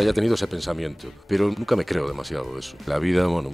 haya tenido ese pensamiento, pero nunca me creo demasiado eso. La vida, bueno,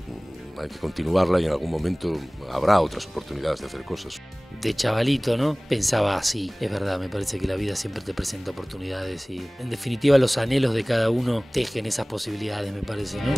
hay que continuarla y en algún momento habrá otras oportunidades de hacer cosas. De chavalito, ¿no? Pensaba así. Es verdad, me parece que la vida siempre te presenta oportunidades y en definitiva los anhelos de cada uno tejen esas posibilidades, me parece, ¿no?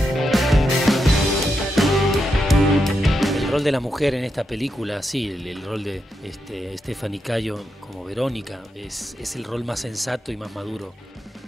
El rol de la mujer en esta película, sí, el, rol de este, Stephanie Cayo como Verónica, es, es el rol más sensato y más maduro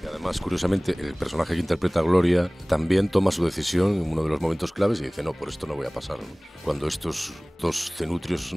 y además, curiosamente, el personaje que interpreta Gloria también toma su decisión en uno de los momentos claves y dice, no, por esto no voy a pasar. Cuando estos dos cenutrios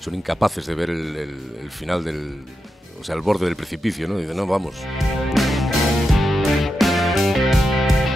son incapaces de ver el, final del... O sea, el borde del precipicio, ¿no? Y dice, no, vamos.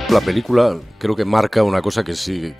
La película creo que marca una cosa que sí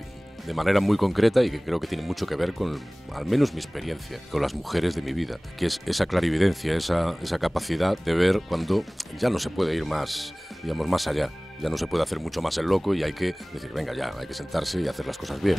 de manera muy concreta y que creo que tiene mucho que ver con, al menos mi experiencia, con las mujeres de mi vida, que es esa clarividencia, esa, esa capacidad de ver cuando ya no se puede ir más, digamos, más allá. Ya no se puede hacer mucho más el loco y hay que decir, venga, ya, hay que sentarse y hacer las cosas bien.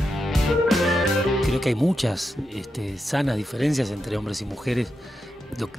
Creo que hay muchas este, sanas diferencias entre hombres y mujeres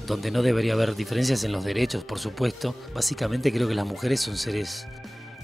donde no debería haber diferencias en los derechos, por supuesto. Básicamente creo que las mujeres son seres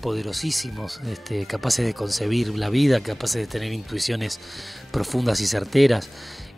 poderosísimos, este, capaces de concebir la vida, capaces de tener intuiciones profundas y certeras,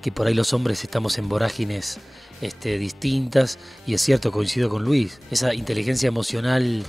que por ahí los hombres estamos en vorágines este, distintas, y es cierto, coincido con Luis, esa inteligencia emocional,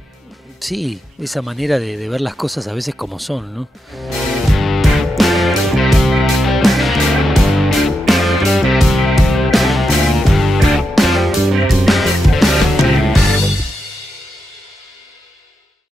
sí, esa manera de, ver las cosas a veces como son, ¿no?